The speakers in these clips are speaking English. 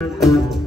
Thank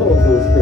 all of